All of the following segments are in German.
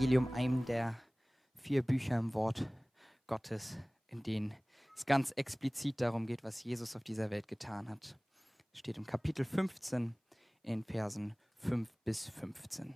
Johannesevangelium, einem der vier Bücher im Wort Gottes, in denen es ganz explizit darum geht, was Jesus auf dieser Welt getan hat. Steht im Kapitel 15 in Versen 5 bis 15.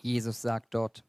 Jesus sagt dort,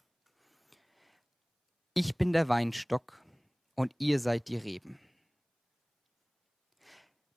ich bin der Weinstock und ihr seid die Reben.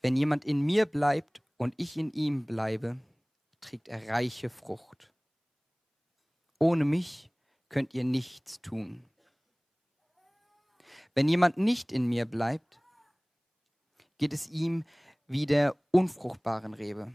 Wenn jemand in mir bleibt und ich in ihm bleibe, trägt er reiche Frucht. Ohne mich könnt ihr nichts tun. Wenn jemand nicht in mir bleibt, geht es ihm wie der unfruchtbaren Rebe.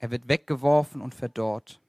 Er wird weggeworfen und verdorrt.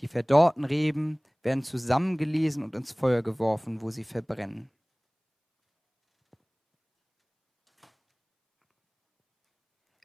Die verdorrten Reben werden zusammengelesen und ins Feuer geworfen, wo sie verbrennen.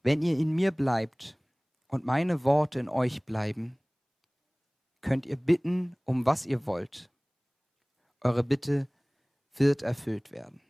Wenn ihr in mir bleibt und meine Worte in euch bleiben, könnt ihr bitten, um was ihr wollt. Eure Bitte wird erfüllt werden.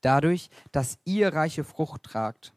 Dadurch, dass ihr reiche Frucht tragt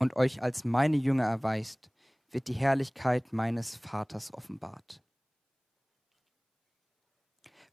und euch als meine Jünger erweist, wird die Herrlichkeit meines Vaters offenbart.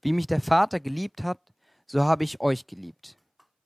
Wie mich der Vater geliebt hat, so habe ich euch geliebt.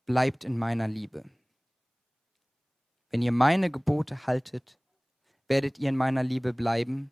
Bleibt in meiner Liebe. Wenn ihr meine Gebote haltet, werdet ihr in meiner Liebe bleiben,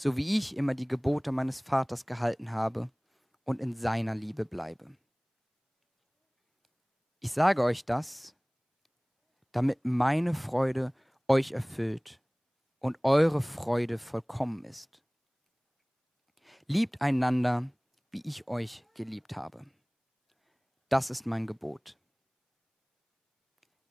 so wie ich immer die Gebote meines Vaters gehalten habe und in seiner Liebe bleibe. Ich sage euch das, damit meine Freude euch erfüllt und eure Freude vollkommen ist. Liebt einander, wie ich euch geliebt habe. Das ist mein Gebot.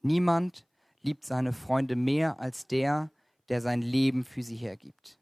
Niemand liebt seine Freunde mehr als der, der sein Leben für sie hergibt.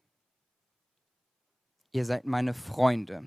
Ihr seid meine Freunde,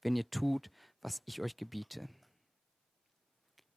wenn ihr tut, was ich euch gebiete.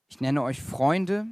Ich nenne euch Freunde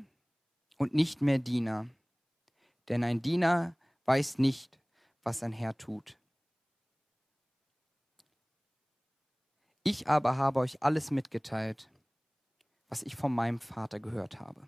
und nicht mehr Diener, denn ein Diener weiß nicht, was sein Herr tut. Ich aber habe euch alles mitgeteilt, was ich von meinem Vater gehört habe.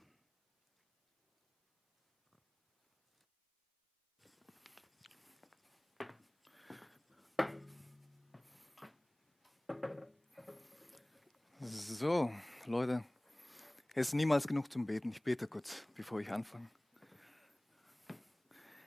So, Leute, es ist niemals genug zum Beten. Ich bete kurz, bevor ich anfange.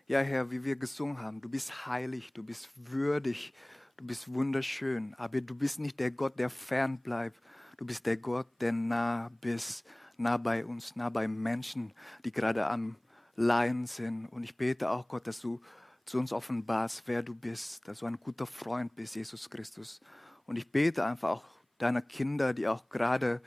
Ja, Herr, wie wir gesungen haben, du bist heilig, du bist würdig, du bist wunderschön, aber du bist nicht der Gott, der fern bleibt. Du bist der Gott, der nah bist, nah bei uns, nah bei Menschen, die gerade am Leiden sind. Und ich bete auch, Gott, dass du zu uns offenbarst, wer du bist, dass du ein guter Freund bist, Jesus Christus. Und ich bete einfach auch deiner Kinder, die auch gerade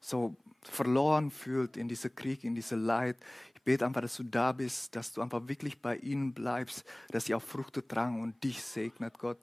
so verloren fühlt in diesem Krieg, in diesem Leid. Ich bete einfach, dass du da bist, dass du einfach wirklich bei ihnen bleibst, dass sie auch Früchte tragen und dich segnet, Gott.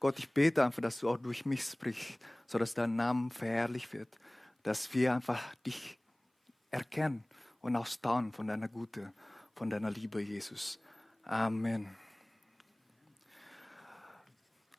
Gott, ich bete einfach, dass du auch durch mich sprichst, sodass dein Name verherrlicht wird, dass wir einfach dich erkennen und auch staunen von deiner Güte, von deiner Liebe, Jesus. Amen.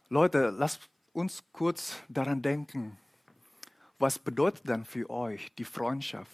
Leute, lasst uns kurz daran denken, was bedeutet dann für euch die Freundschaft?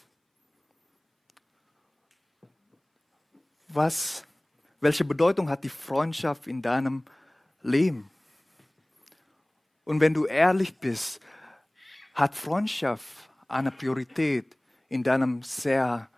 Was, welche Bedeutung hat die Freundschaft in deinem Leben? Und wenn du ehrlich bist, hat Freundschaft eine Priorität in deinem sehr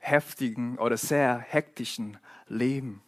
heftigen oder sehr hektischen Leben?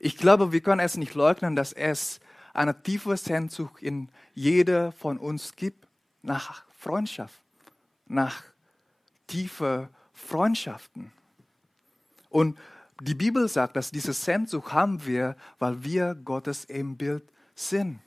Ich glaube, wir können es nicht leugnen, dass es eine tiefe Sehnsucht in jeder von uns gibt nach Freundschaft, nach tiefe Freundschaften. Und die Bibel sagt, dass diese Sehnsucht haben wir, weil wir Gottes Ebenbild sind.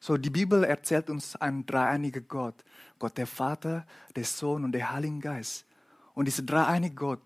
So, die Bibel erzählt uns ein dreieiniger Gott. Gott der Vater, der Sohn und der Heilige Geist. Und dieser dreieinige Gott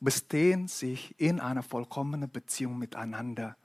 bestehen sich in einer vollkommenen Beziehung miteinander.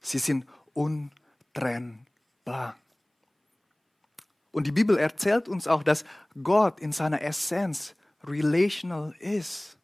Sie sind untrennbar. Und die Bibel erzählt uns auch, dass Gott in seiner Essenz relational ist.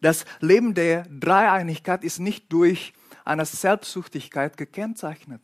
Das Leben der Dreieinigkeit ist nicht durch eine Selbstsuchtigkeit gekennzeichnet,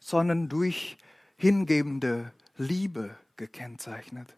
sondern durch hingebende Liebe gekennzeichnet.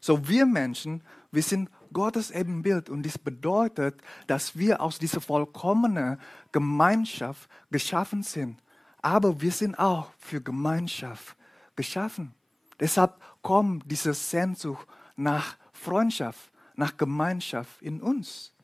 So wir Menschen, wir sind Gottes Ebenbild und dies bedeutet, dass wir aus dieser vollkommenen Gemeinschaft geschaffen sind. Aber wir sind auch für Gemeinschaft geschaffen. Deshalb kommt diese Sehnsucht nach Freundschaft, nach Gemeinschaft in uns.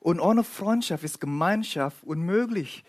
Und ohne Freundschaft ist Gemeinschaft unmöglich.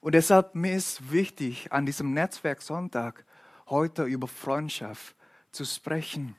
Und deshalb mir ist wichtig, an diesem Netzwerk Sonntag heute über Freundschaft zu sprechen.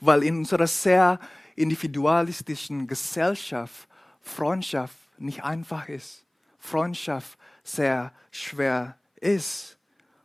Weil in unserer sehr individualistischen Gesellschaft Freundschaft nicht einfach ist. Freundschaft sehr schwer ist.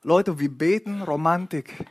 Leute, wir beten Romantik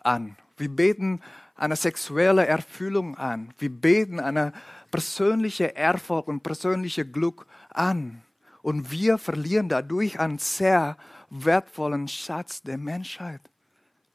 an. Wir beten eine sexuelle Erfüllung an. Wir beten eine persönliche Erfolg und persönliche Glück an. Und wir verlieren dadurch einen sehr wertvollen Schatz der Menschheit,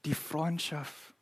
die Freundschaft.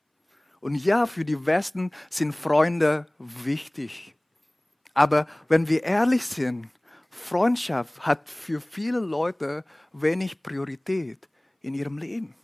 Und ja, für die Westen sind Freunde wichtig. Aber wenn wir ehrlich sind, Freundschaft hat für viele Leute wenig Priorität in ihrem Leben.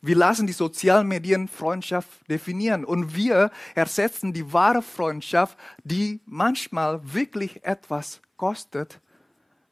Wir lassen die sozialen Medien Freundschaft definieren und wir ersetzen die wahre Freundschaft, die manchmal wirklich etwas kostet,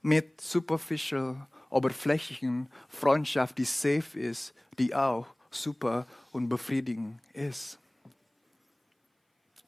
mit superficial, oberflächlichen Freundschaft, die safe ist, die auch super und befriedigend ist.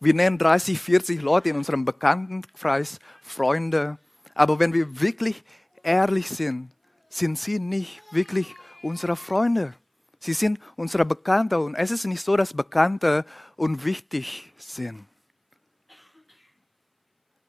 Wir nennen 30, 40 Leute in unserem Bekanntenkreis Freunde, aber wenn wir wirklich ehrlich sind, sind sie nicht wirklich unsere Freunde. Sie sind unsere Bekannte und es ist nicht so, dass Bekannte unwichtig sind.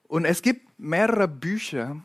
Und es gibt mehrere Bücher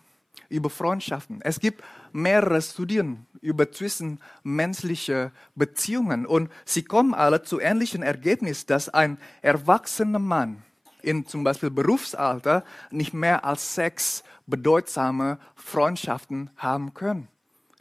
über Freundschaften. Es gibt mehrere Studien über zwischenmenschliche Beziehungen und sie kommen alle zu ähnlichen Ergebnis, dass ein erwachsener Mann in zum Beispiel Berufsalter nicht mehr als sechs bedeutsame Freundschaften haben können.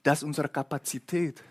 Das ist unsere Kapazität.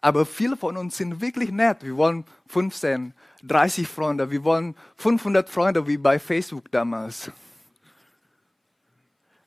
Aber viele von uns sind wirklich nett. Wir wollen 15, 30 Freunde. Wir wollen 500 Freunde wie bei Facebook damals.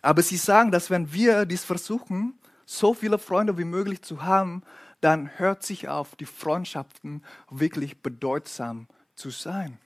Aber sie sagen, dass wenn wir dies versuchen, so viele Freunde wie möglich zu haben, dann hört sich auf, die Freundschaften wirklich bedeutsam zu sein.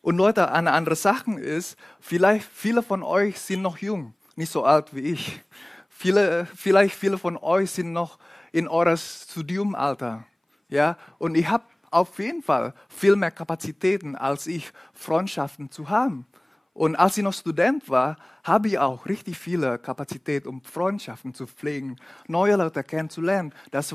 Und Leute, eine andere Sache ist, vielleicht viele von euch sind noch jung, nicht so alt wie ich. Viele, vielleicht viele von euch sind noch in eurem Studiumalter. Ja? Und ich habe auf jeden Fall viel mehr Kapazitäten als ich, Freundschaften zu haben. Und als ich noch Student war, habe ich auch richtig viele Kapazität, um Freundschaften zu pflegen, neue Leute kennenzulernen. Das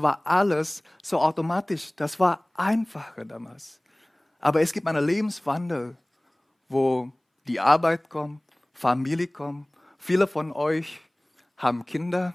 war alles so automatisch. Das war einfacher damals. Aber es gibt einen Lebenswandel, wo die Arbeit kommt, Familie kommt. Viele von euch haben Kinder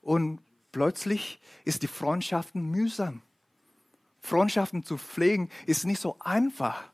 und plötzlich ist die Freundschaften mühsam. Freundschaften zu pflegen ist nicht so einfach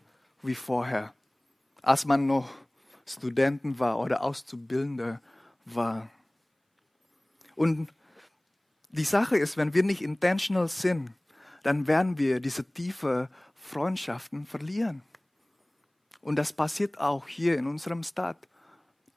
wie vorher, als man noch Studenten war oder Auszubildende war. Und die Sache ist, wenn wir nicht intentional sind, dann werden wir diese tiefe Freundschaften verlieren. Und das passiert auch hier in unserem Stadt.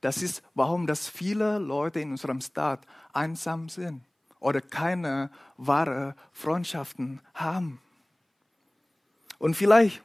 Das ist, warum das viele Leute in unserem Staat einsam sind oder keine wahre Freundschaften haben. Und vielleicht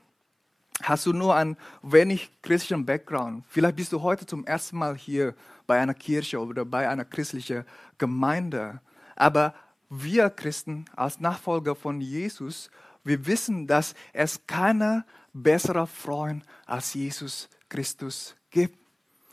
hast du nur einen wenig christlichen Background. Vielleicht bist du heute zum ersten Mal hier bei einer Kirche oder bei einer christlichen Gemeinde. Aber wir Christen als Nachfolger von Jesus, wir wissen, dass es keinen besseren Freund als Jesus Christus gibt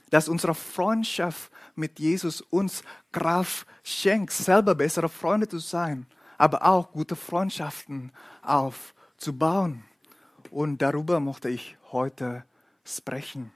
dass unsere Freundschaft mit Jesus uns Kraft schenkt, selber bessere Freunde zu sein, aber auch gute Freundschaften aufzubauen. Und darüber möchte ich heute sprechen.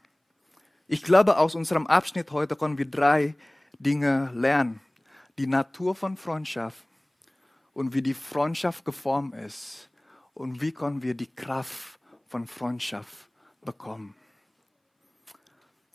Ich glaube, aus unserem Abschnitt heute können wir drei Dinge lernen. Die Natur von Freundschaft und wie die Freundschaft geformt ist und wie können wir die Kraft von Freundschaft bekommen.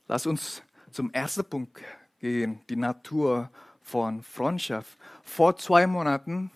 Lass uns zum ersten Punkt gehen, die Natur von Freundschaft. Vor zwei Monaten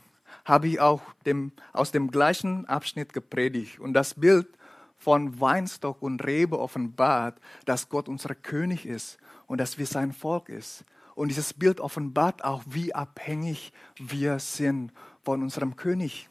habe ich auch dem, aus dem gleichen Abschnitt gepredigt und das Bild von Weinstock und Rebe offenbart, dass Gott unser König ist und dass wir sein Volk ist. Und dieses Bild offenbart auch, wie abhängig wir sind von unserem König.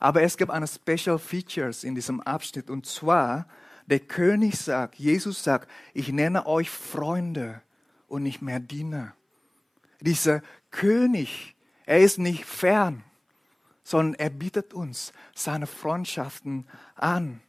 Aber es gibt eine Special Features in diesem Abschnitt und zwar, der König sagt, Jesus sagt, ich nenne euch Freunde und nicht mehr Diener. Dieser König, er ist nicht fern, sondern er bietet uns seine Freundschaften an.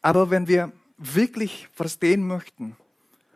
Aber wenn wir wirklich verstehen möchten,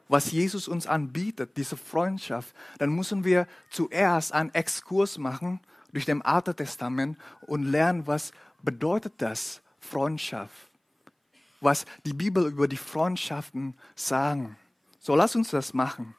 was Jesus uns anbietet, diese Freundschaft, dann müssen wir zuerst einen Exkurs machen durch dem Alten Testament und lernen, was bedeutet das Freundschaft, was die Bibel über die Freundschaften sagen. So lass uns das machen.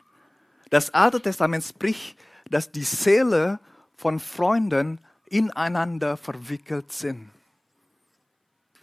Das Alte Testament spricht, dass die Seele von Freunden ineinander verwickelt sind.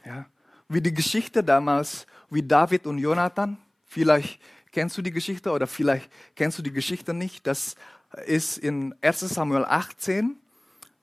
Ja? Wie die Geschichte damals, wie David und Jonathan, vielleicht kennst du die Geschichte oder vielleicht kennst du die Geschichte nicht. Das ist in 1 Samuel 18.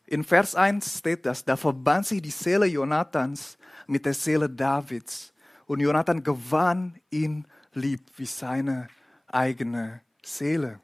In Vers 1 steht das, da verband sich die Seele Jonathans mit der Seele Davids. Und Jonathan gewann ihn lieb wie seine eigene Seele.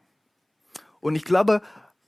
Und ich glaube,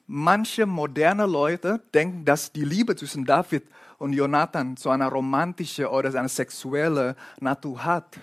manche moderne Leute denken, dass die Liebe zwischen David und Jonathan so eine romantische oder eine sexuelle Natur hat.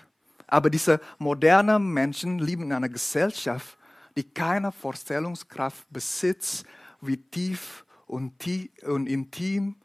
Aber diese modernen Menschen leben in einer Gesellschaft, die keine Vorstellungskraft besitzt, wie tief und, tief und intim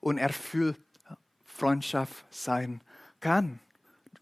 und erfüllt Freundschaft sein kann,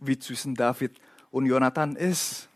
wie zwischen David und Jonathan ist.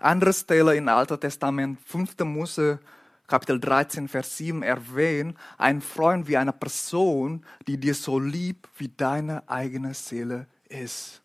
Andere Stelle im Alten Testament, 5. Mose, Kapitel 13, Vers 7 erwähnt, ein Freund wie eine Person, die dir so lieb wie deine eigene Seele ist.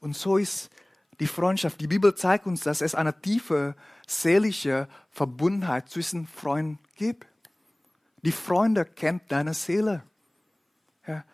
Und so ist die Freundschaft. Die Bibel zeigt uns, dass es eine tiefe seelische Verbundenheit zwischen Freunden gibt. Die Freunde kennt deine Seele. Ja.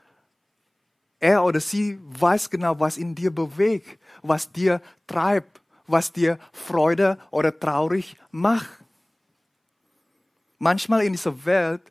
Er oder sie weiß genau, was in dir bewegt, was dir treibt, was dir Freude oder traurig macht. Manchmal in dieser Welt,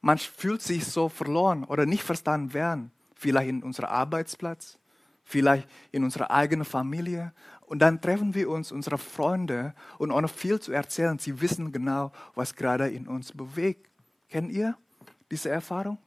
man fühlt sich so verloren oder nicht verstanden werden. Vielleicht in unserem Arbeitsplatz, vielleicht in unserer eigenen Familie. Und dann treffen wir uns, unsere Freunde, und ohne viel zu erzählen, sie wissen genau, was gerade in uns bewegt. Kennt ihr diese Erfahrung?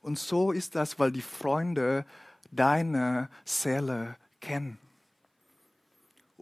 Und so ist das, weil die Freunde deine Seele kennen.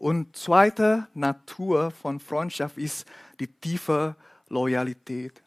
Und zweite Natur von Freundschaft ist die tiefe Loyalität.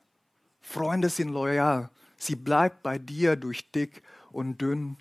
Freunde sind loyal. Sie bleiben bei dir durch dick und dünn.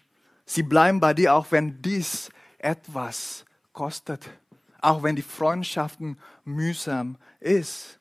Sie bleiben bei dir, auch wenn dies etwas kostet. Auch wenn die Freundschaften mühsam ist.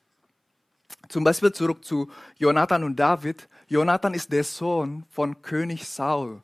Zum Beispiel zurück zu Jonathan und David. Jonathan ist der Sohn von König Saul.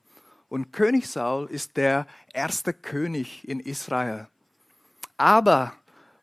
Und König Saul ist der erste König in Israel. Aber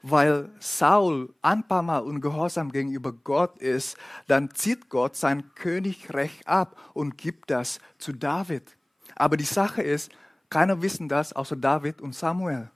weil Saul ein paar Mal ungehorsam gegenüber Gott ist, dann zieht Gott sein Königrecht ab und gibt das zu David. Aber die Sache ist, keiner wissen das außer David und Samuel.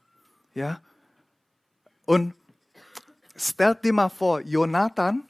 Ja? Und stellt dir mal vor, Jonathan,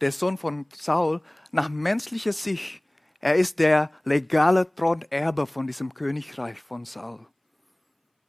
der Sohn von Saul, nach menschlicher Sicht, er ist der legale Thronerbe von diesem Königreich von Saul.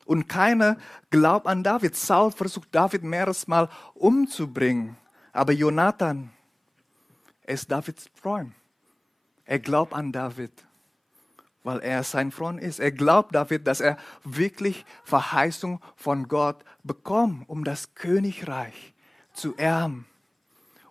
Und keiner glaubt an David. Saul versucht David mehreres Mal umzubringen. Aber Jonathan ist Davids Freund. Er glaubt an David, weil er sein Freund ist. Er glaubt David, dass er wirklich Verheißung von Gott bekommt, um das Königreich zu erben.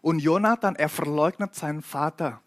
Und Jonathan, er verleugnet seinen Vater.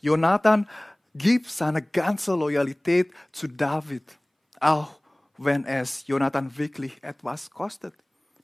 Jonathan gibt seine ganze Loyalität zu David, auch wenn es Jonathan wirklich etwas kostet,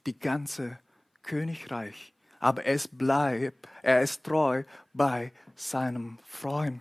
die ganze Königreich. Aber es bleibt, er ist treu bei seinem Freund.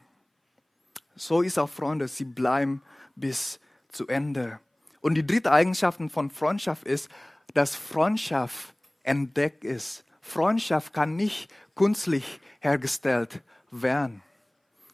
So ist auch Freunde, sie bleiben bis zu Ende. Und die dritte Eigenschaft von Freundschaft ist, dass Freundschaft entdeckt ist. Freundschaft kann nicht künstlich hergestellt werden.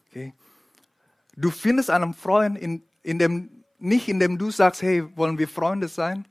Okay? Du findest einen Freund in, in dem, nicht, indem du sagst, hey, wollen wir Freunde sein?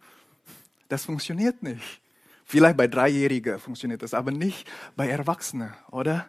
Das funktioniert nicht. Vielleicht bei Dreijährigen funktioniert das, aber nicht bei Erwachsenen, oder?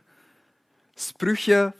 Sprüche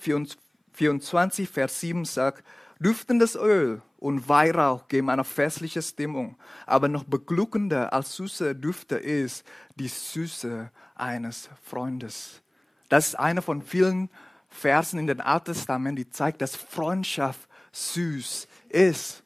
24, Vers 7 sagt, duftendes Öl und Weihrauch geben eine festliche Stimmung, aber noch beglückender als süße Düfte ist die Süße eines Freundes. Das ist einer von vielen Versen in den Alten Testament, die zeigt, dass Freundschaft süß ist.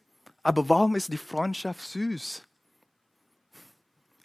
Aber warum ist die Freundschaft süß?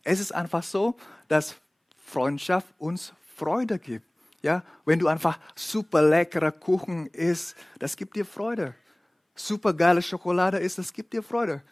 Es ist einfach so, dass Freundschaft uns Freude gibt. Ja, wenn du einfach super leckerer Kuchen isst, das gibt dir Freude. Super geile Schokolade isst, das gibt dir Freude.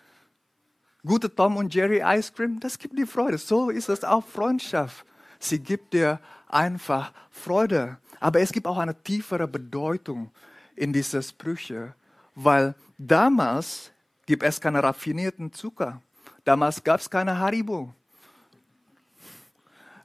Gute Tom und Jerry Ice Cream, das gibt dir Freude. So ist es auch Freundschaft. Sie gibt dir einfach Freude. Aber es gibt auch eine tiefere Bedeutung in diese Sprüche, weil damals gibt es keine raffinierten Zucker. Damals gab es keine Haribo.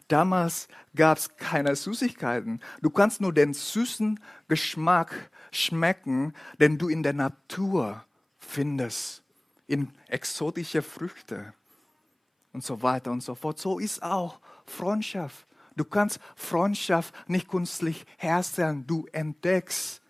Damals gab es keine Süßigkeiten. Du kannst nur den süßen Geschmack schmecken, den du in der Natur findest, in exotische Früchte und so weiter und so fort. So ist auch Freundschaft. Du kannst Freundschaft nicht künstlich herstellen. Du entdeckst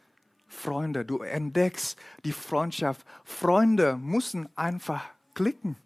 Freunde, du entdeckst die Freundschaft. Freunde müssen einfach klicken.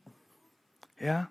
Ja,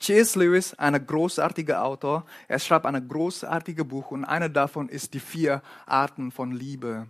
C.S. Lewis, ein großartiger Autor, er schreibt ein großartiges Buch und eine davon ist die vier Arten von Liebe.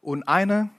Und eine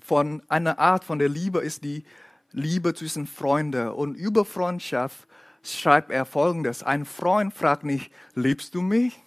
von eine Art von der Liebe ist die Liebe zwischen Freunden. Und über Freundschaft schreibt er folgendes. Ein Freund fragt nicht, liebst du mich?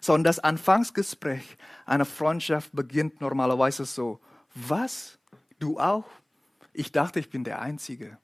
Sondern das Anfangsgespräch einer Freundschaft beginnt normalerweise so. Was? Du auch? Ich dachte, ich bin der Einzige.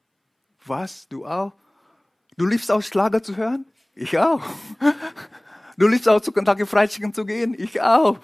Was? Du auch? Du liebst auch Schlager zu hören? Ich auch. Du liebst auch zu Kentucky Fried Chicken zu gehen? Ich auch.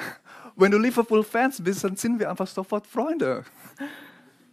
Wenn du Liverpool-Fans bist, dann sind wir einfach sofort Freunde.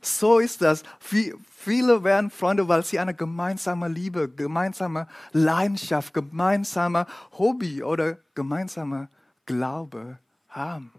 So ist das. Viele werden Freunde, weil sie eine gemeinsame Liebe, gemeinsame Leidenschaft, gemeinsame Hobby oder gemeinsame Glaube haben.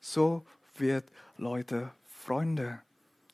So wird Leute Freunde.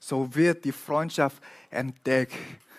So wird die Freundschaft entdeckt.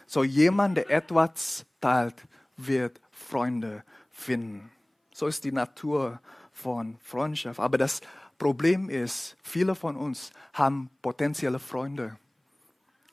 So jemand, der etwas teilt, wird Freunde finden. So ist die Natur von Freundschaft. Aber das Problem ist, viele von uns haben potenzielle Freunde.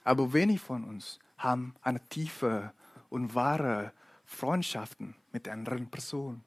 Aber wenig von uns haben eine tiefe und wahre Freundschaften mit anderen Personen.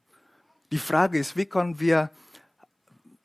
Die Frage ist, wie können wir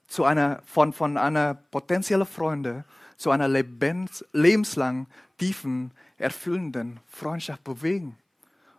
zu einer, von, von einer potenziellen Freunde zu einer lebens, lebenslang tiefen erfüllenden Freundschaft bewegen?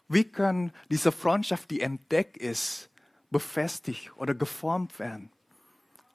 Wie kann diese Freundschaft, die entdeckt ist, befestigt oder geformt werden?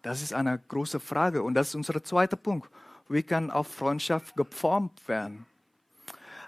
Das ist eine große Frage und das ist unser zweiter Punkt. Wie kann auch Freundschaft geformt werden?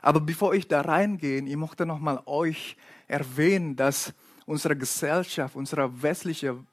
Aber bevor ich da reingehe, ich möchte nochmal euch erwähnen, dass unsere Gesellschaft, unsere westliche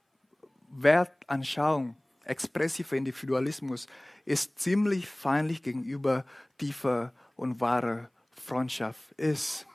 Wertanschauung, expressiver Individualismus, ist ziemlich feindlich gegenüber tiefer und wahre Freundschaft ist.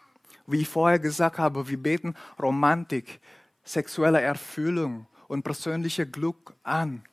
Wie ich vorher gesagt habe, wir beten Romantik, sexuelle Erfüllung und persönliche Glück an.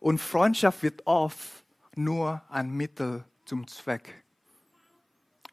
Und Freundschaft wird oft nur ein Mittel zum Zweck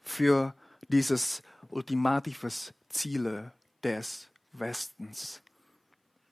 für dieses ultimatives Ziele des Westens.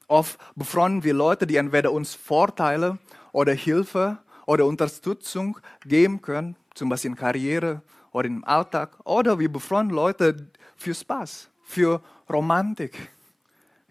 Oft befreunden wir Leute, die entweder uns Vorteile oder Hilfe oder Unterstützung geben können, zum Beispiel in Karriere oder im Alltag. Oder wir befreunden Leute für Spaß, für Romantik.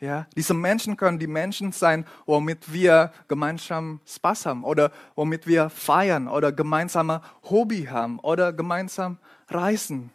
Ja, diese Menschen können die Menschen sein, womit wir gemeinsam Spaß haben oder womit wir feiern oder gemeinsame Hobby haben oder gemeinsam reisen.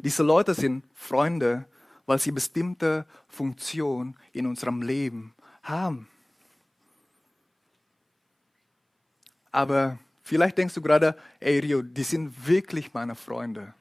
Diese Leute sind Freunde, weil sie bestimmte Funktion in unserem Leben haben. Aber vielleicht denkst du gerade, ey Rio, die sind wirklich meine Freunde.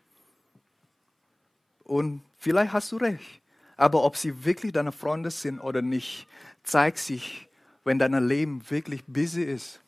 Und vielleicht hast du recht. Aber ob sie wirklich deine Freunde sind oder nicht, zeigt sich, wenn dein Leben wirklich busy ist.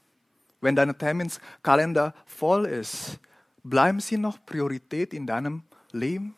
Wenn dein Terminskalender voll ist, bleiben sie noch Priorität in deinem Leben?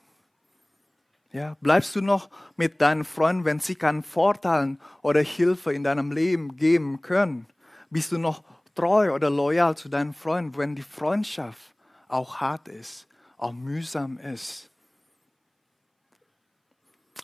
Ja, bleibst du noch mit deinen Freunden, wenn sie keinen Vorteil oder Hilfe in deinem Leben geben können? Bist du noch treu oder loyal zu deinen Freunden, wenn die Freundschaft auch hart ist, auch mühsam ist?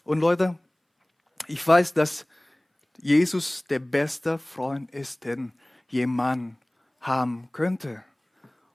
Und Leute, ich weiß, dass Jesus der beste Freund ist, den jemand haben könnte.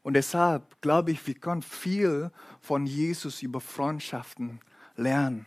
Und deshalb glaube ich, wir können viel von Jesus über Freundschaften lernen.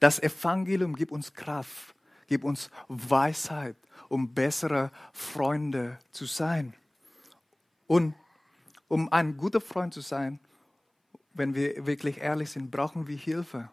Das Evangelium gibt uns Kraft, gibt uns Weisheit, um bessere Freunde zu sein. Und um ein guter Freund zu sein, wenn wir wirklich ehrlich sind, brauchen wir Hilfe.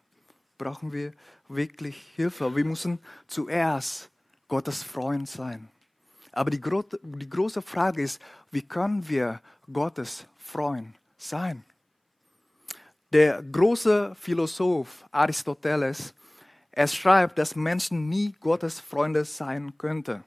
Brauchen wir wirklich Hilfe. Wir müssen zuerst Gottes Freund sein. Aber die, gro die große Frage ist, wie können wir Gottes Freund sein? Der große Philosoph Aristoteles, er schreibt, dass Menschen nie Gottes Freunde sein könnten.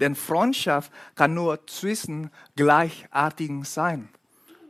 Denn Freundschaft kann nur zwischen Gleichartigen sein.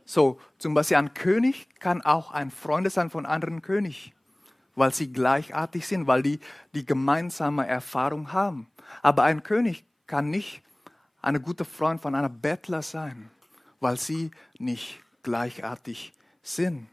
So, zum Beispiel ein König kann auch ein Freund sein von anderen König, weil sie gleichartig sind, weil die die gemeinsame Erfahrung haben. Aber ein König kann nicht ein guter Freund von einer Bettler sein, weil sie nicht gleichartig sind.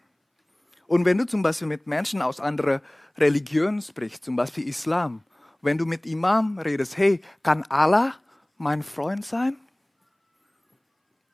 Und wenn du zum Beispiel mit Menschen aus anderen Religionen sprichst, zum Beispiel Islam, wenn du mit Imam redest, hey, kann Allah mein Freund sein?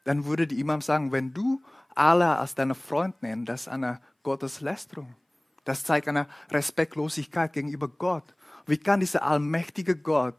Dann würde die Imam sagen, wenn du Allah als deinen Freund nennst, das ist eine Gotteslästerung. Das zeigt eine Respektlosigkeit gegenüber Gott. Wie kann dieser allmächtige Gott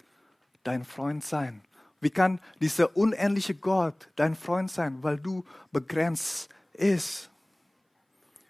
dein Freund sein? Wie kann dieser unendliche Gott dein Freund sein, weil du begrenzt ist?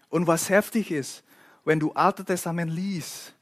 Und was heftig ist, wenn du Alte Testament liest,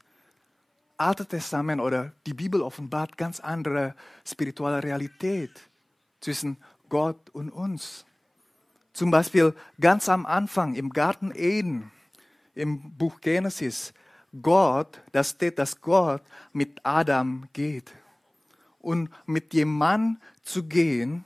Alte Testament oder die Bibel offenbart ganz andere spirituelle Realität zwischen Gott und uns. Zum Beispiel ganz am Anfang im Garten Eden, im Buch Genesis, Gott, da steht, dass Gott mit Adam geht. Und mit dem zu gehen,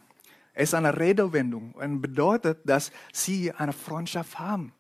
ist eine Redewendung und bedeutet, dass sie eine Freundschaft haben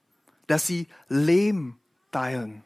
dass sie Lehm teilen.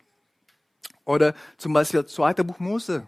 Oder zum Beispiel 2. Buch Mose.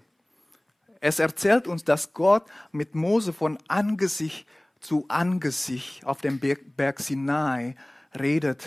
Es erzählt uns, dass Gott mit Mose von Angesicht zu Angesicht auf dem Berg Sinai redet.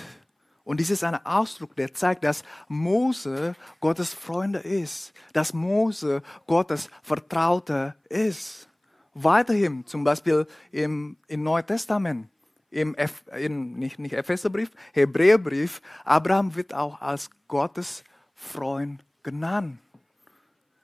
Und dies ist ein Ausdruck, der zeigt, dass Mose Gottes Freunde ist, dass Mose Gottes Vertrauter ist. Weiterhin, zum Beispiel im, im Neuen Testament, im F, in, nicht, nicht Epheserbrief, Hebräerbrief, Abraham wird auch als Gottes Freund genannt.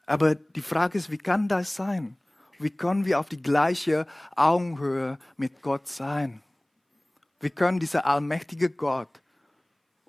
Aber die Frage ist, wie kann das sein? Wie können wir auf die gleiche Augenhöhe mit Gott sein? Wie können dieser allmächtige Gott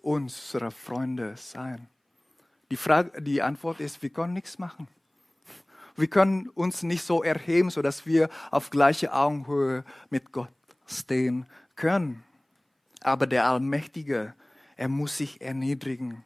unsere Freunde sein? Die, Frage, die Antwort ist, wir können nichts machen. Wir können uns nicht so erheben, sodass wir auf gleiche Augenhöhe mit Gott stehen können. Aber der Allmächtige, er muss sich erniedrigen.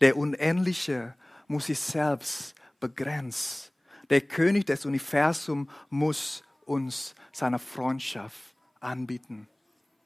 Der Unendliche muss sich selbst begrenzen. Der König des Universums muss uns seine Freundschaft anbieten.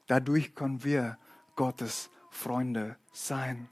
Dadurch können wir Gottes Freunde sein.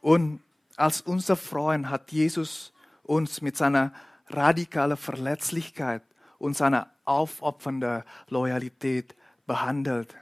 Und als unser Freund hat Jesus uns mit seiner radikalen Verletzlichkeit und seiner aufopfernden Loyalität behandelt.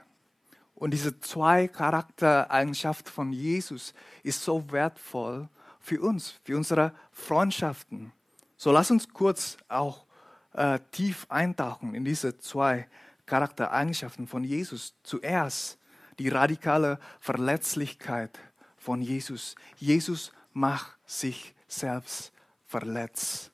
Und diese zwei Charaktereigenschaften von Jesus ist so wertvoll für uns, für unsere Freundschaften. So lass uns kurz auch äh, tief eintauchen in diese zwei Charaktereigenschaften von Jesus. Zuerst die radikale Verletzlichkeit von Jesus. Jesus macht sich selbst verletzt.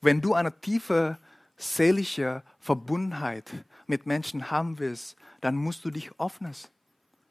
Wenn du eine tiefe seelische Verbundenheit mit Menschen haben willst, dann musst du dich öffnen.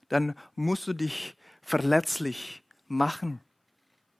Dann musst du dich verletzlich machen.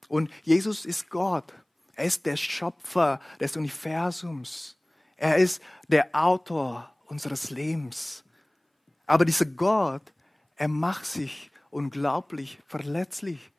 Und Jesus ist Gott. Er ist der Schöpfer des Universums. Er ist der Autor unseres Lebens. Aber dieser Gott, er macht sich unglaublich verletzlich.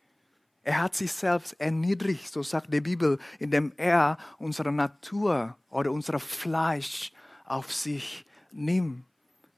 Er hat sich selbst erniedrigt, so sagt die Bibel, indem er unsere Natur oder unser Fleisch auf sich nimmt.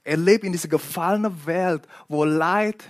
Er lebt in dieser gefallenen Welt, wo Leid,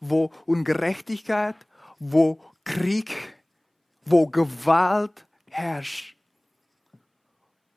wo Ungerechtigkeit, wo Krieg, wo Gewalt herrscht.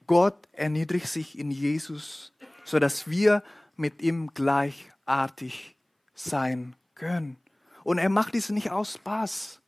Gott erniedrigt sich in Jesus, sodass wir mit ihm gleichartig sein können. Und er macht dies nicht aus Spaß,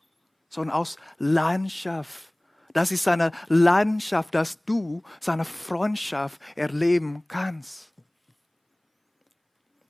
sondern aus Leidenschaft. Das ist seine Leidenschaft, dass du seine Freundschaft erleben kannst.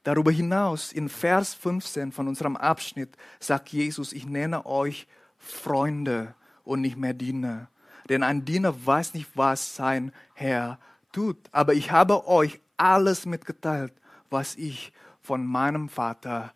Darüber hinaus, in Vers 15 von unserem Abschnitt, sagt Jesus, ich nenne euch Freunde und nicht mehr Diener. Denn ein Diener weiß nicht, was sein Herr tut. Aber ich habe euch alles mitgeteilt, was ich von meinem Vater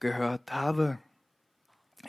gehört habe.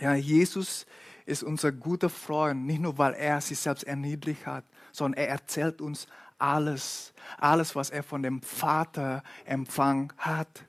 Ja, Jesus ist unser guter Freund, nicht nur weil er sich selbst erniedrigt hat, sondern er erzählt uns alles, alles, was er von dem Vater empfangen hat.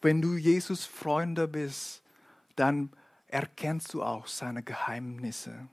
Wenn du Jesus Freunde bist, dann erkennst du auch seine Geheimnisse.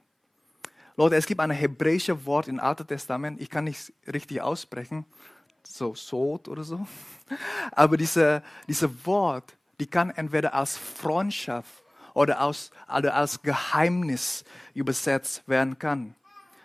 Leute, es gibt ein hebräisches Wort im Alten Testament, ich kann nicht richtig aussprechen, so Sod oder so. Aber diese, diese Wort, die kann entweder als Freundschaft oder als, oder als Geheimnis übersetzt werden kann.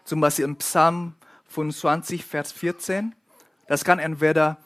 Zum Beispiel in Psalm 25, Vers 14. Das kann entweder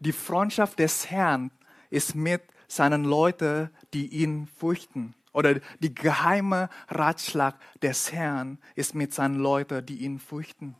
die Freundschaft des Herrn ist mit seinen Leuten, die ihn fürchten. Oder die geheime Ratschlag des Herrn ist mit seinen Leuten, die ihn fürchten.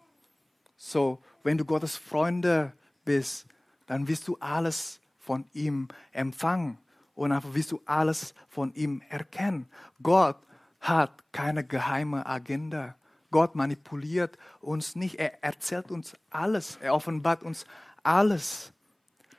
So, wenn du Gottes Freunde bist, dann wirst du alles von ihm empfangen und einfach wirst du alles von ihm erkennen. Gott hat keine geheime Agenda. Gott manipuliert uns nicht. Er erzählt uns alles. Er offenbart uns alles.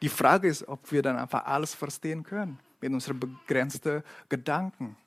Die Frage ist, ob wir dann einfach alles verstehen können mit unseren begrenzten Gedanken.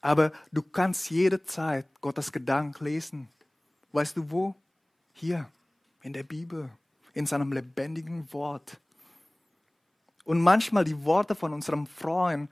Aber du kannst jederzeit Gottes Gedanken lesen. Weißt du wo? Hier, in der Bibel in seinem lebendigen Wort. Und manchmal die Worte von unserem Freund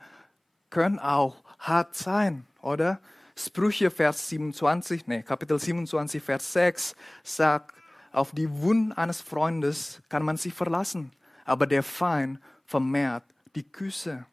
können auch hart sein, oder? Sprüche, Vers 27, nee, Kapitel 27, Vers 6 sagt, auf die Wunden eines Freundes kann man sich verlassen, aber der Feind vermehrt die Küsse.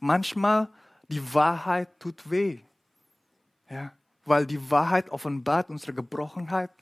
Manchmal die Wahrheit tut weh, ja, weil die Wahrheit offenbart unsere Gebrochenheit,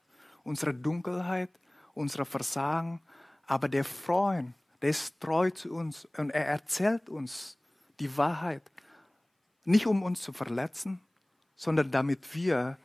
unsere Dunkelheit, unser Versagen, aber der Freund, der ist treu zu uns und er erzählt uns die Wahrheit. Nicht um uns zu verletzen, sondern damit wir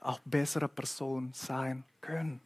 auch bessere Personen sein können.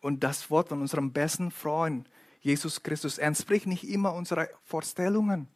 Und das Wort von unserem besten Freund, Jesus Christus, entspricht nicht immer unseren Vorstellungen.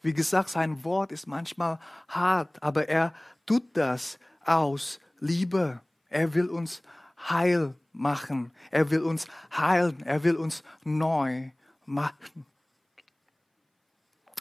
Wie gesagt, sein Wort ist manchmal hart, aber er tut das aus Liebe. Er will uns heil machen. Er will uns heilen. Er will uns neu machen.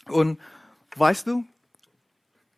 Und weißt du,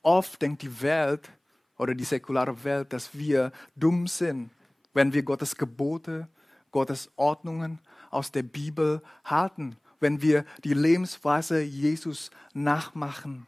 oft denkt die Welt oder die säkulare Welt, dass wir dumm sind, wenn wir Gottes Gebote, Gottes Ordnungen aus der Bibel halten, wenn wir die Lebensweise Jesus nachmachen.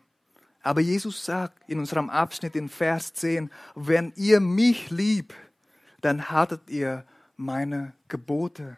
Aber Jesus sagt in unserem Abschnitt in Vers 10, wenn ihr mich liebt, dann haltet ihr meine Gebote.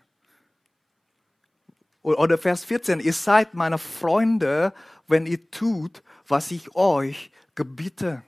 Oder Vers 14, ihr seid meine Freunde, wenn ihr tut, was ich euch gebiete.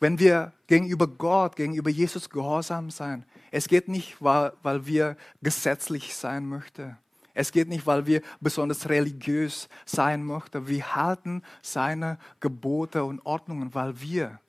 Wenn wir gegenüber Gott, gegenüber Jesus gehorsam sein, es geht nicht, weil, weil wir gesetzlich sein möchten. Es geht nicht, weil wir besonders religiös sein möchten. Wir halten seine Gebote und Ordnungen, weil wir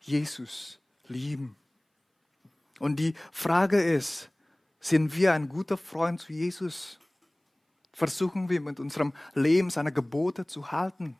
Jesus lieben. Und die Frage ist, sind wir ein guter Freund zu Jesus? Versuchen wir mit unserem Leben seine Gebote zu halten?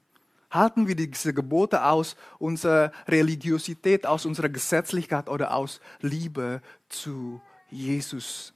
Halten wir diese Gebote aus unserer Religiosität, aus unserer Gesetzlichkeit oder aus Liebe zu Jesus?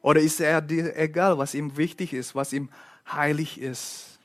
Oder ist er dir egal, was ihm wichtig ist, was ihm heilig ist?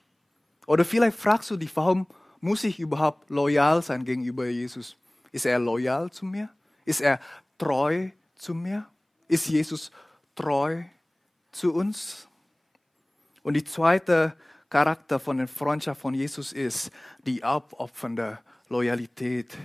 Oder vielleicht fragst du dich, warum muss ich überhaupt loyal sein gegenüber Jesus? Ist er loyal zu mir? Ist er treu zu mir? Ist Jesus treu zu uns? Und die zweite Charakter von der Freundschaft von Jesus ist die aufopfernde Loyalität.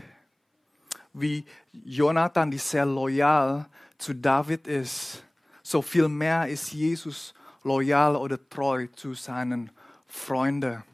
Wie Jonathan, die sehr loyal zu David ist, so viel mehr ist Jesus loyal oder treu zu seinen Freunden.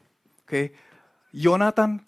Okay? Jonathan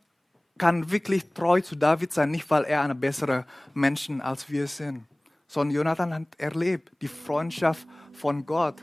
kann wirklich treu zu David sein, nicht weil er ein besserer Mensch als wir sind, sondern Jonathan hat erlebt die Freundschaft von Gott.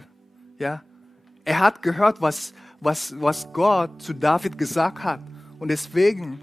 Ja? Er hat gehört, was, was, was Gott zu David gesagt hat. Und deswegen,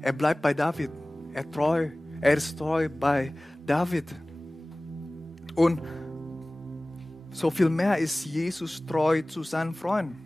er bleibt bei David. Er, treu, er ist treu bei David. Und so viel mehr ist Jesus treu zu seinen Freunden.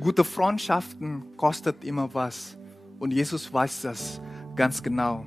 Gute Freundschaften kostet immer was. Und Jesus weiß das ganz genau.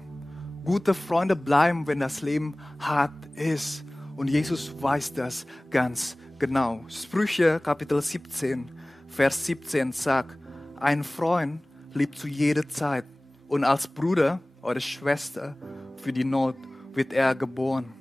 Gute Freunde bleiben, wenn das Leben hart ist. Und Jesus weiß das ganz genau. Sprüche Kapitel 17, Vers 17 sagt, ein Freund liebt zu jeder Zeit und als Bruder oder Schwester für die Not wird er geboren.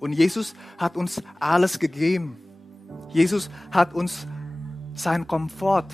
Und Jesus hat uns alles gegeben. Jesus hat uns seinen Komfort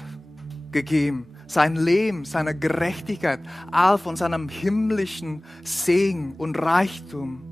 gegeben, sein Leben, seine Gerechtigkeit, all von seinem himmlischen Segen und Reichtum.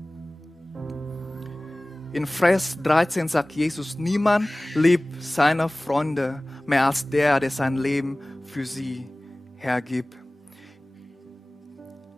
In Vers 13 sagt Jesus, niemand liebt seine Freunde mehr als der, der sein Leben für sie hergibt.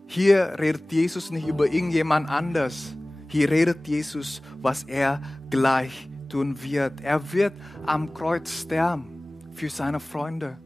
Hier redet Jesus nicht über irgendjemand anders. Hier redet Jesus, was er gleich tun wird. Er wird am Kreuz sterben für seine Freunde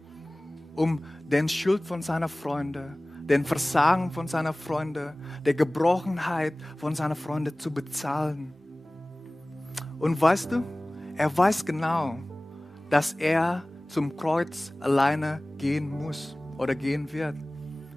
um den Schuld von seiner Freunde, den Versagen von seiner Freunde, der Gebrochenheit von seiner Freunde zu bezahlen. Und weißt du, er weiß genau, dass er zum Kreuz alleine gehen muss oder gehen wird.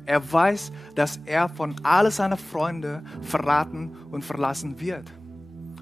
Er weiß, dass er von all seinen Freunden verraten und verlassen wird.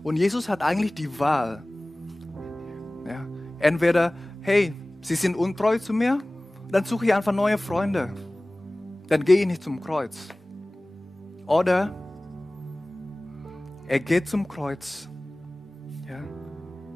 Und Jesus hat eigentlich die Wahl. Ja, entweder, hey, sie sind untreu zu mir dann suche ich einfach neue Freunde. Dann gehe ich nicht zum Kreuz. Oder er geht zum Kreuz. Ja?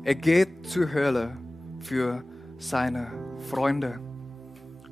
Er geht zur Hölle für seine Freunde.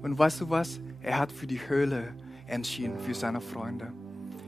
Und weißt du was? Er hat für die Hölle entschieden, für seine Freunde.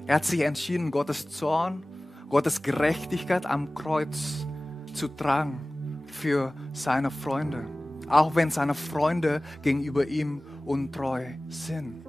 Er hat sich entschieden, Gottes Zorn, Gottes Gerechtigkeit am Kreuz zu tragen für seine Freunde auch wenn seine Freunde gegenüber ihm untreu sind.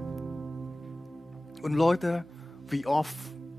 Und Leute, wie oft,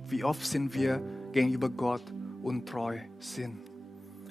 wie oft sind wir gegenüber Gott untreu sind?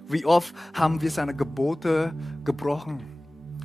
Wie oft haben wir seine Gebote gebrochen?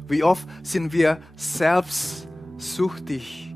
Wie oft sind wir selbstsüchtig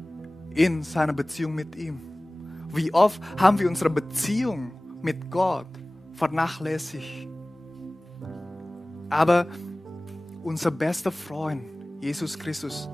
in seiner Beziehung mit ihm? Wie oft haben wir unsere Beziehung mit Gott vernachlässigt? Aber unser bester Freund, Jesus Christus,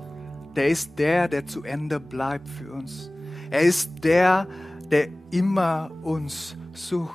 der ist der, der zu Ende bleibt für uns. Er ist der, der immer uns sucht.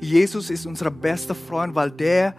Jesus ist unser bester Freund, weil der,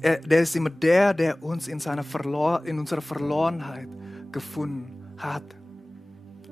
der ist immer der, der uns in, seiner Verlor in unserer Verlorenheit gefunden hat.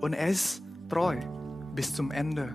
Und er ist treu bis zum Ende,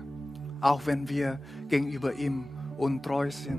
auch wenn wir gegenüber ihm untreu sind.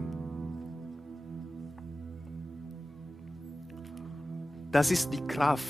Das ist die Kraft,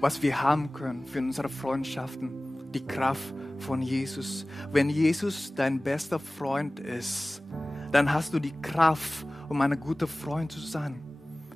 was wir haben können für unsere Freundschaften. Die Kraft von Jesus. Wenn Jesus dein bester Freund ist, dann hast du die Kraft, um ein guter Freund zu sein.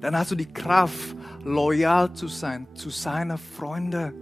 Dann hast du die Kraft, loyal zu sein zu seinen Freunden,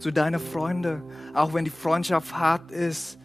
zu deinen Freunden, auch wenn die Freundschaft hart ist.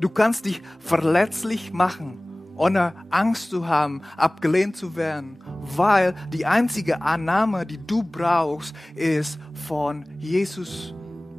Du kannst dich verletzlich machen, ohne Angst zu haben, abgelehnt zu werden, weil die einzige Annahme, die du brauchst, ist von Jesus.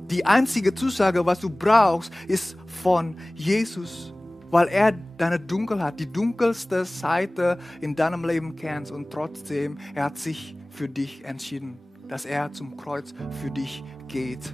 Die einzige Zusage, was du brauchst, ist von Jesus, weil er deine Dunkelheit, die dunkelste Seite in deinem Leben kennt und trotzdem, er hat sich für dich entschieden, dass er zum Kreuz für dich geht.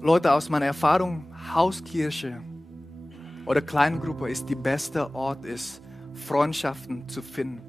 Leute, aus meiner Erfahrung, Hauskirche oder Kleingruppe ist die beste Ort ist, Freundschaften zu finden,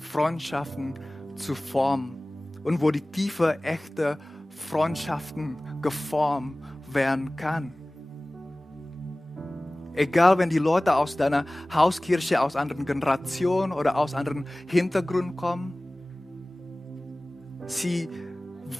Freundschaften zu formen und wo die tiefe, echte Freundschaften geformt werden kann. Egal, wenn die Leute aus deiner Hauskirche, aus anderen Generationen oder aus anderen Hintergründen kommen, sie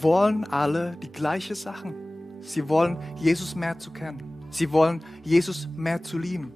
wollen alle die gleichen Sachen. Sie wollen Jesus mehr zu kennen. Sie wollen Jesus mehr zu lieben.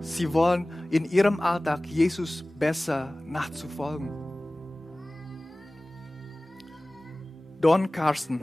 Sie wollen in ihrem Alltag Jesus besser nachzufolgen. Don Carson,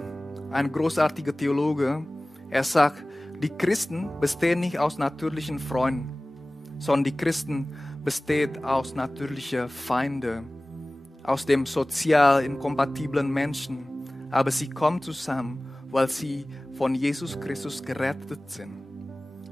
ein großartiger Theologe, er sagt, die Christen bestehen nicht aus natürlichen Freunden, sondern die Christen bestehen aus natürlichen Feinden, aus dem sozial inkompatiblen Menschen. Aber sie kommen zusammen, weil sie von Jesus Christus gerettet sind.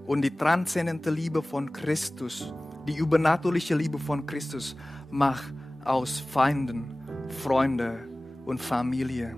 Und die transzendente Liebe von Christus, die übernatürliche Liebe von Christus macht aus Feinden Freunde und Familie.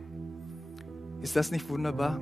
Ist das nicht wunderbar?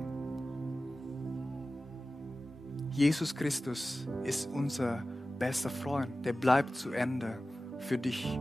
Jesus Christus ist unser bester Freund, der bleibt zu Ende für dich.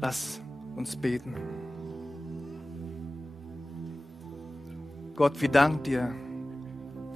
Lass uns beten. Gott, wir danken dir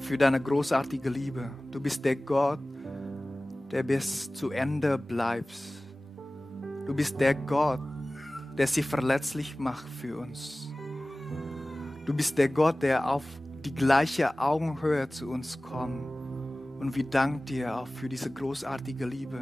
für deine großartige Liebe. Du bist der Gott, der bis zu Ende bleibt. Du bist der Gott, der sie verletzlich macht für uns. Du bist der Gott, der auf die gleiche Augenhöhe zu uns kommt. Und wir danken dir auch für diese großartige Liebe.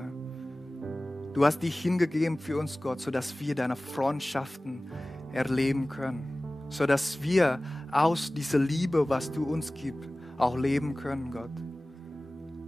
Du hast dich hingegeben für uns, Gott, sodass wir deine Freundschaften erleben können. Sodass wir aus dieser Liebe, was du uns gibst, auch leben können, Gott.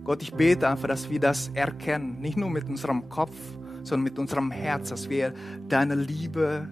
Gott, ich bete einfach, dass wir das erkennen, nicht nur mit unserem Kopf, sondern mit unserem Herz, dass wir deine Liebe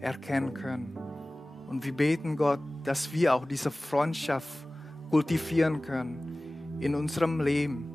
erkennen können. Und wir beten, Gott, dass wir auch diese Freundschaft kultivieren können in unserem Leben,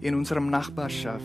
in unserem Nachbarschaft,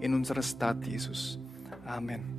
in unserer Stadt, Jesus. Amen.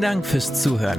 Vielen Dank fürs Zuhören.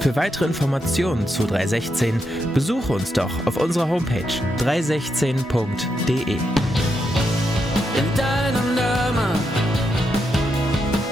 Für weitere Informationen zu 316 besuche uns doch auf unserer Homepage 316.de. In deinem Namen,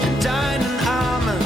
in deinen Armen,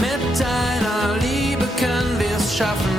mit deiner Liebe können wir es schaffen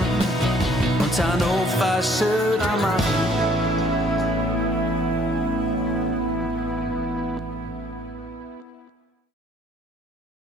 und Hannover schöner machen.